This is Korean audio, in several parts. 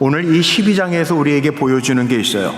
오늘 이 12장에서 우리에게 보여주는 게 있어요.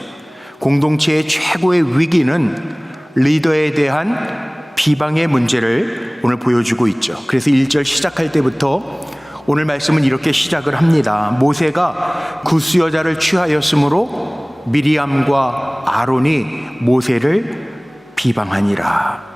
공동체의 최고의 위기는 리더에 대한 비방의 문제를 오늘 보여주고 있죠. 그래서 1절 시작할 때부터 오늘 말씀은 이렇게 시작을 합니다. 모세가 구스 여자를 취하였으므로 미리암과 아론이 모세를 비방하니라.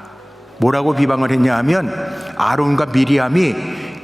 뭐라고 비방을 했냐 하면 아론과 미리암이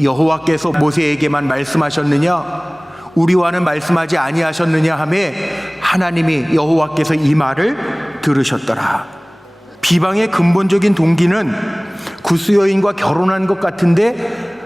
여호와께서 모세에게만 말씀하셨느냐 우리와는 말씀하지 아니하셨느냐 하매 하나님이 여호와께서 이 말을 들으셨더라. 비방의 근본적인 동기는 구스 여인과 결혼한 것 같은데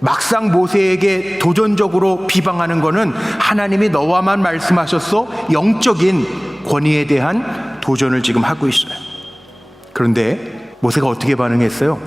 막상 모세에게 도전적으로 비방하는 것은 하나님이 너와만 말씀하셨어 영적인 권위에 대한 도전을 지금 하고 있어요. 그런데 모세가 어떻게 반응했어요?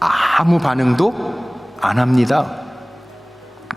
아무 반응도 안 합니다.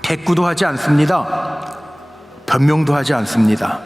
대꾸도 하지 않습니다. 변명도 하지 않습니다.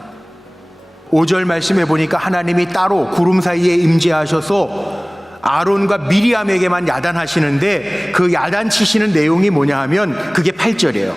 5절 말씀해 보니까 하나님이 따로 구름 사이에 임재하셔서 아론과 미리암에게만 야단하시는데 그 야단치시는 내용이 뭐냐 하면 그게 8절이에요.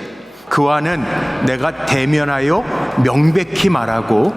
그와는 내가 대면하여 명백히 말하고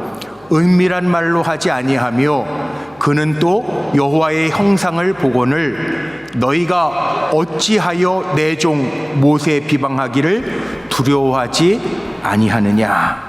은밀한 말로 하지 아니하며 그는 또 여호와의 형상을 보거늘 너희가 어찌하여 내 종 모세 비방하기를 두려워하지 아니하느냐?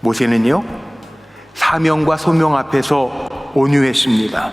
모세는요 사명과 소명 앞에서 온유했습니다.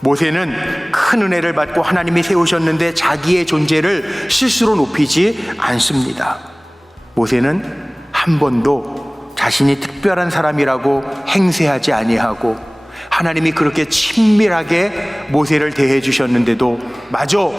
모세는 큰 은혜를 받고 하나님이 세우셨는데 자기의 존재를 스스로 높이지 않습니다. 모세는 한 번도 자신이 특별한 사람이라고 행세하지 아니하고 하나님이 그렇게 친밀하게 모세를 대해 주셨는데도 마저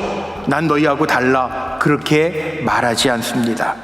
난 너희하고 달라 그렇게 말하지 않습니다.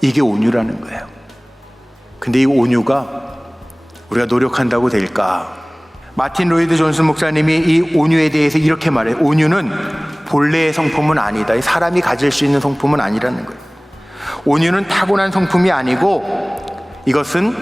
이게 온유라는 거예요. 근데 이 온유가 우리가 노력한다고 될까? 마틴 로이드 존슨 목사님이 이 온유에 대해서 이렇게 말해요. 온유는 본래의 성품은 아니다. 사람이 가질 수 있는 성품은 아니라는 거예요. 온유는 타고난 성품이 아니고 이것은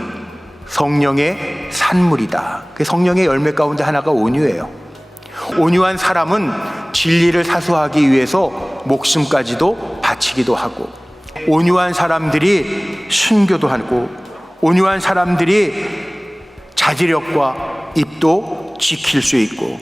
성령의 산물이다. 그 성령의 열매 가운데 하나가 온유예요. 온유한 사람은 진리를 사수하기 위해서 목숨까지도 바치기도 하고, 온유한 사람들이 순교도 하고, 온유한 사람들이 자제력과 입도 지킬 수 있고,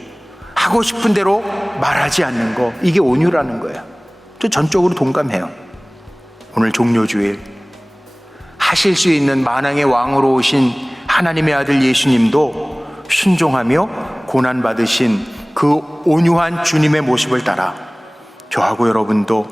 하고 싶은 대로 말하지 않는 거, 이게 온유라는 거예요. 저 전적으로 동감해요. 오늘 종료주일 하실 수 있는 만왕의 왕으로 오신 하나님의 아들 예수님도 순종하며 고난 받으신 그 온유한 주님의 모습을 따라 저하고 여러분도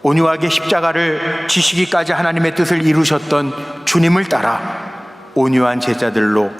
온유하게 십자가를 지시기까지 하나님의 뜻을 이루셨던 주님을 따라 온유한 제자들로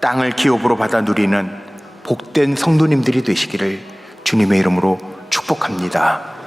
땅을 기업으로 받아 누리는 복된 성도님들이 되시기를 주님의 이름으로 축복합니다.